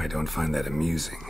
I don't find that amusing.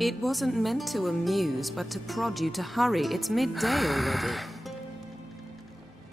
It wasn't meant to amuse, but to prod you to hurry. It's midday already.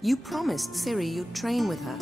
You promised Ciri you'd train with her.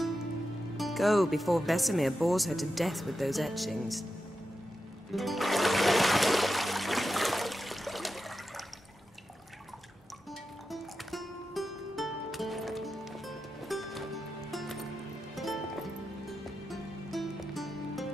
Go before Vesemir bores her to death with those etchings.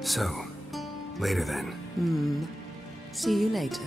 So, later then. Hmm. See you later.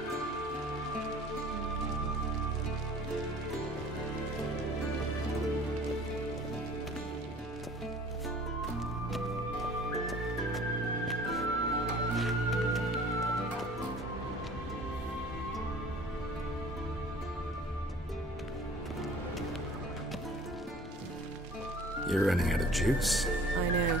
You're running out of juice. I know.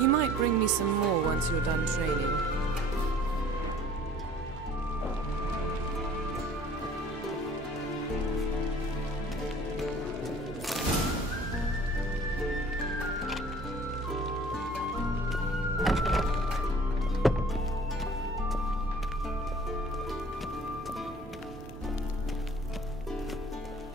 You might bring me some more once you're done training.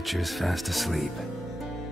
Witcher's fast asleep.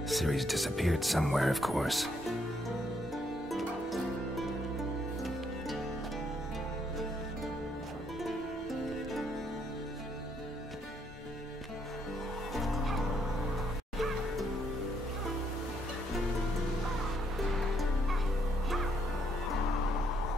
Ciri's disappeared somewhere, of course.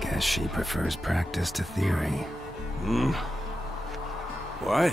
Guess she prefers practice to theory. Hmm? Why?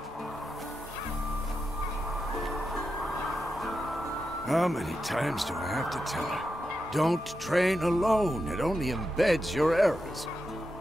How many times do I have to tell her? Don't train alone. It only embeds your errors.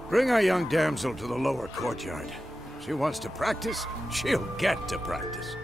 Bring our young damsel to the lower courtyard. She wants to practice, she'll get to practice.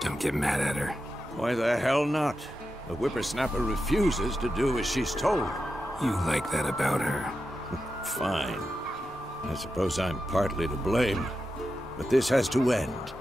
Don't get mad at her. Why the hell not? The whippersnapper refuses to do as she's told. You like that about her. Fine. I suppose I'm partly to blame. But this has to end.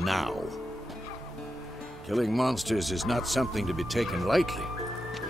Now. Killing monsters is not something to be taken lightly.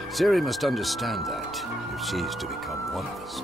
Ciri must understand that, if she's to become one of us.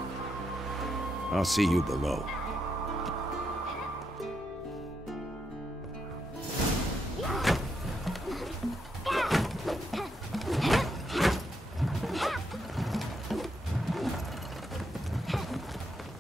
I'll see you below.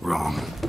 Wrong.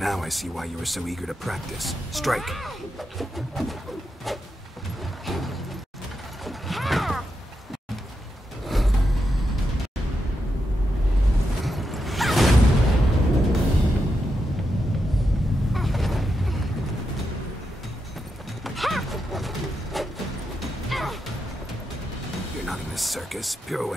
Now I see why you were so eager to practice. Strike.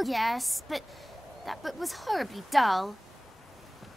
Well, yes, but that book was horribly dull.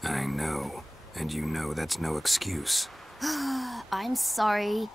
I know. And you know that's no excuse. I'm sorry.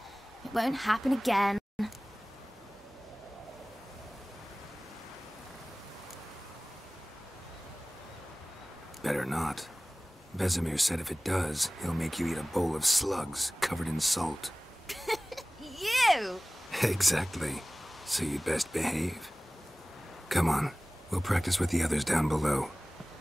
It won't happen again. Better not. Vesemir said if it does, he'll make you eat a bowl of slugs covered in salt. You! Exactly. So you'd best behave. Come on. We'll practice with the others down below.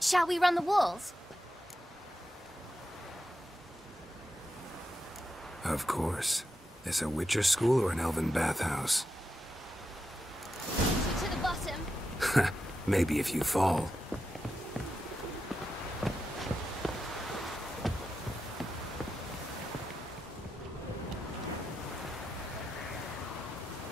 Shall we run the walls? Of course. This a Witcher school or an elven bathhouse? To the bottom. Maybe if you fall.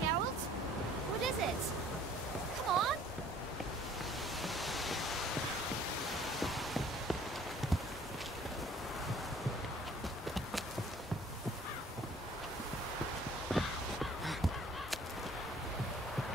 Geralt? What is it? Come on.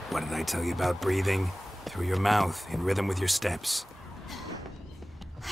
What did I tell you about breathing? Through your mouth, in rhythm with your steps.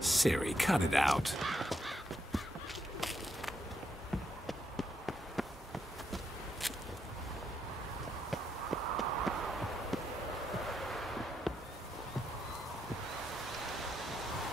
Ciri, cut it out.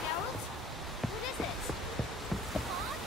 Geralt? What is it? Come on.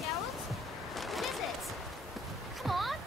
Geralt? What is it? Come on.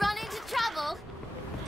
Run into trouble?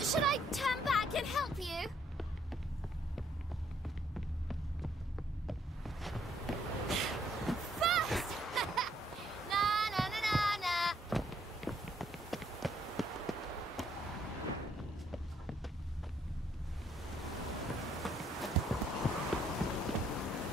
Should I turn back and help you? First! na na na na na.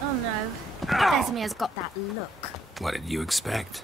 Oh no. Vesemir's got that look. What did you expect?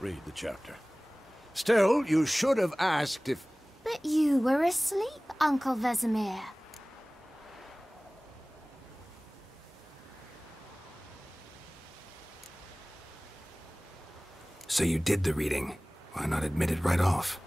read the chapter. Still, you should have asked if... But you were asleep, Uncle Vesemir. So you did the reading. Why not admit it right off?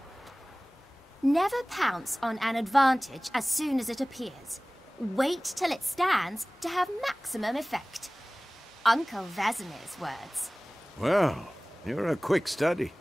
Never pounce on an advantage as soon as it appears. Wait till it stands to have maximum effect. Uncle Vesemir's words. Well, you're a quick study.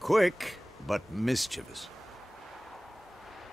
Quick, but mischievous.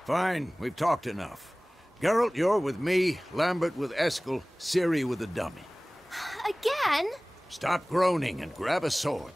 Fine, we've talked enough. Geralt, you're with me, Lambert with Eskel, Ciri with the dummy. Again? Stop groaning and grab a sword.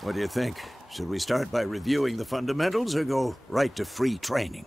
What do you think? Should we start by reviewing the fundamentals or go right to free training?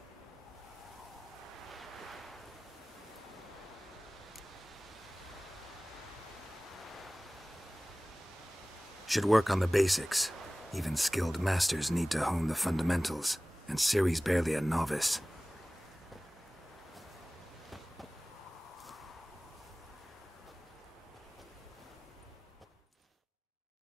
Should work on the basics. Even skilled masters need to hone the fundamentals, and Ciri's barely a novice.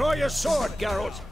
Draw your sword, Geralt!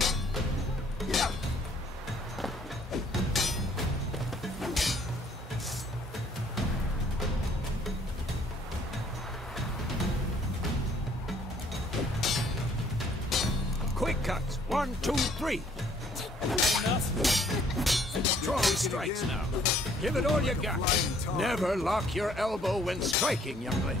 Never lock your elbow when striking, young lady.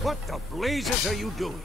What the blazes are you doing?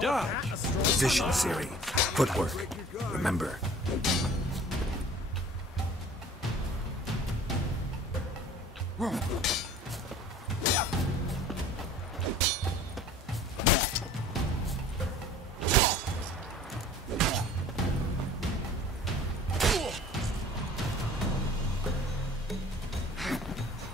Dodge. Position, Ciri. Footwork. Remember,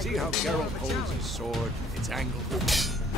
see how Geralt holds his sword? It's angled. How am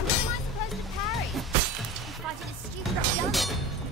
I supposed to parry? I'm fighting a stupid dummy.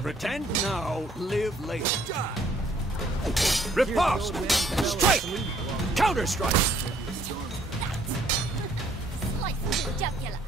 Pretend now, live later. Riposte! Strike! Counter strike! Slice the jugular.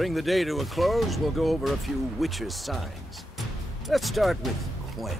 Bring the day to a close, we'll go over a few witcher's signs. Let's start with Quen.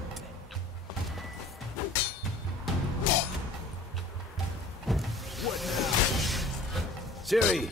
Ciri,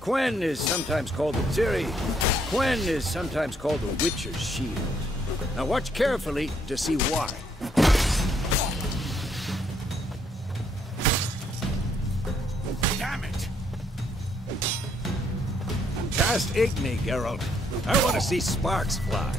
Quen is sometimes called the Ciri. Quen is sometimes called the Witcher's Shield. Now watch carefully to see why. Cast Igni, Geralt. I want to see sparks fly.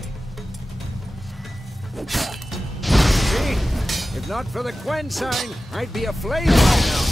See? If not for the Quen sign, I'd be aflame by now.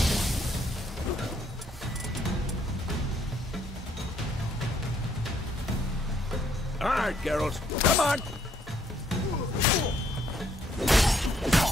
All right, Geralt. Come on.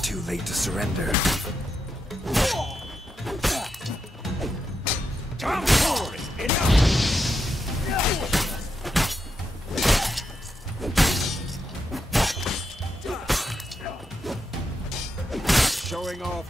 too late to surrender. Come forward. Enough.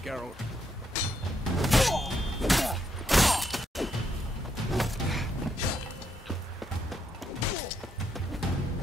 Geralt.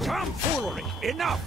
Tomfoolery! Enough!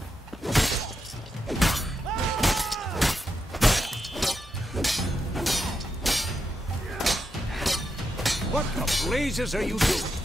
What the blazes are you doing?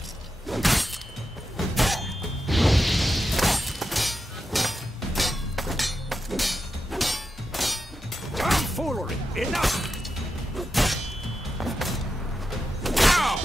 Tomfoolery! Enough! Ow!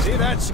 See, that's...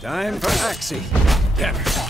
Time for Axii. Damn it.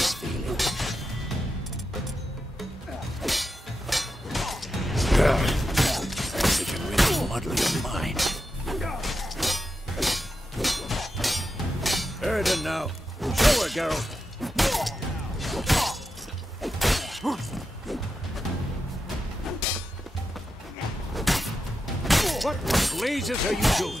What blazes are you doing?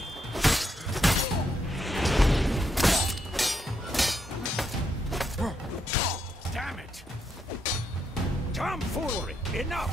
Damn it! Tomfoolery! Enough!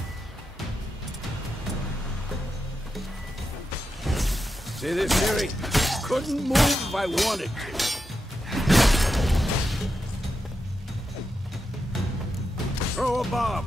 See this, Ciri? Couldn't move if I wanted to. Throw a bomb.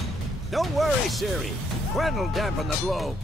Don't worry, Ciri. Quen will dampen the blow.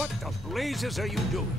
What the blazes are you doing?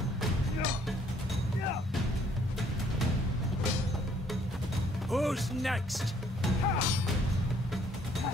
Who's next?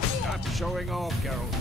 Stop showing off, Geralt.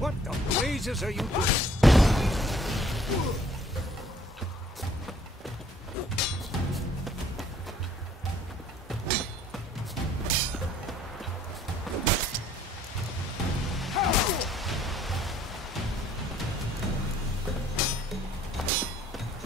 What the blazes are you doing?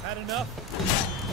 Had enough?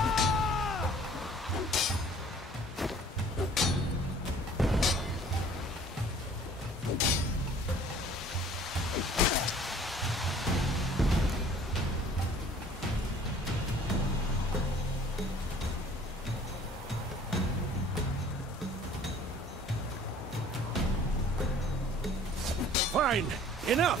Enough.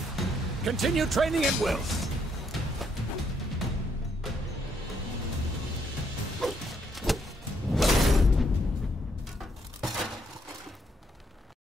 Continue training at will.